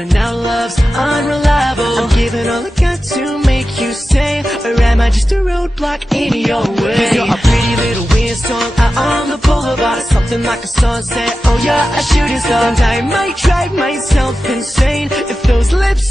and love's unreliable I'm giving all I got to make you stay Or am I just a roadblock in your way? You're a pretty little windstorm out on the boulevard Something like a sunset, oh yeah, a shooting star And I might drive myself insane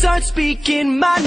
Aren't speaking my name